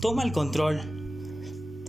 Toma el control.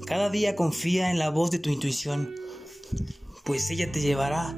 Cada día confía en la voz de tu intuición, pues ella te llevará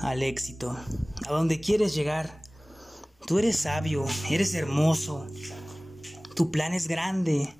al éxito, a donde quieres llegar. Tú eres sabio, eres hermoso. Tu plan es grande.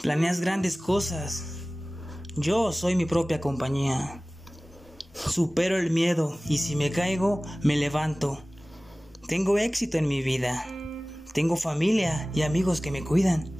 Planeas grandes cosas. Yo soy mi propia compañía. Supero el miedo y si me caigo, me levanto. Tengo éxito en mi vida. Tengo familia y amigos que me cuidan.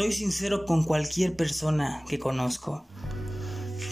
Soy sincero con cualquier persona que conozco.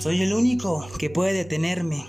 Soy el único que puede detenerme.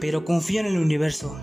Pero confío en el universo.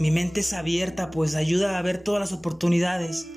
Mi mente es abierta pues ayuda a ver todas las oportunidades.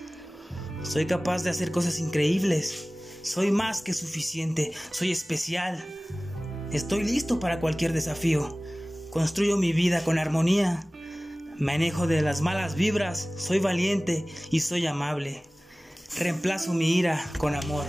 Soy capaz de hacer cosas increíbles. Soy más que suficiente. Soy especial. Estoy listo para cualquier desafío. Construyo mi vida con armonía. Manejo de las malas vibras. Soy valiente y soy amable. Reemplazo mi ira con amor.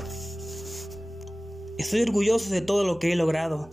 Estoy orgulloso de todo lo que he logrado.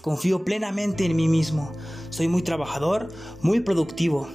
Confío plenamente en mí mismo. Soy muy trabajador, muy productivo.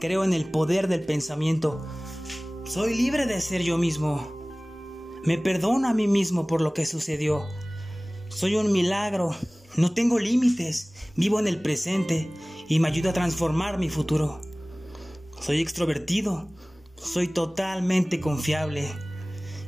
Creo en el poder del pensamiento. Soy libre de ser yo mismo. Me perdono a mí mismo por lo que sucedió. Soy un milagro. No tengo límites. Vivo en el presente y me ayuda a transformar mi futuro. Soy extrovertido. Soy totalmente confiable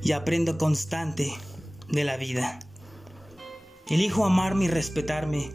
y aprendo constante de la vida. Elijo amarme y respetarme.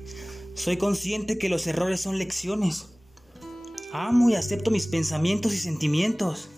Soy consciente que los errores son lecciones. Amo y acepto mis pensamientos y sentimientos.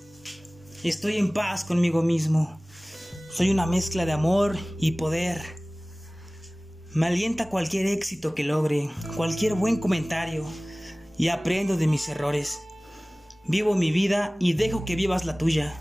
Estoy en paz conmigo mismo. Soy una mezcla de amor y poder. Me alienta cualquier éxito que logre, cualquier buen comentario, y aprendo de mis errores. Vivo mi vida y dejo que vivas la tuya.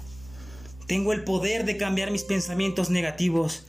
Tengo el poder de cambiar mis pensamientos negativos.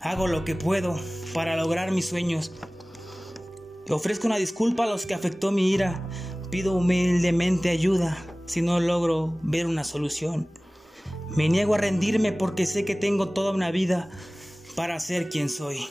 Hago lo que puedo para lograr mis sueños. Ofrezco una disculpa a los que afectó mi ira. Pido humildemente ayuda si no logro ver una solución. Me niego a rendirme porque sé que tengo toda una vida para ser quien soy.